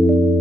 you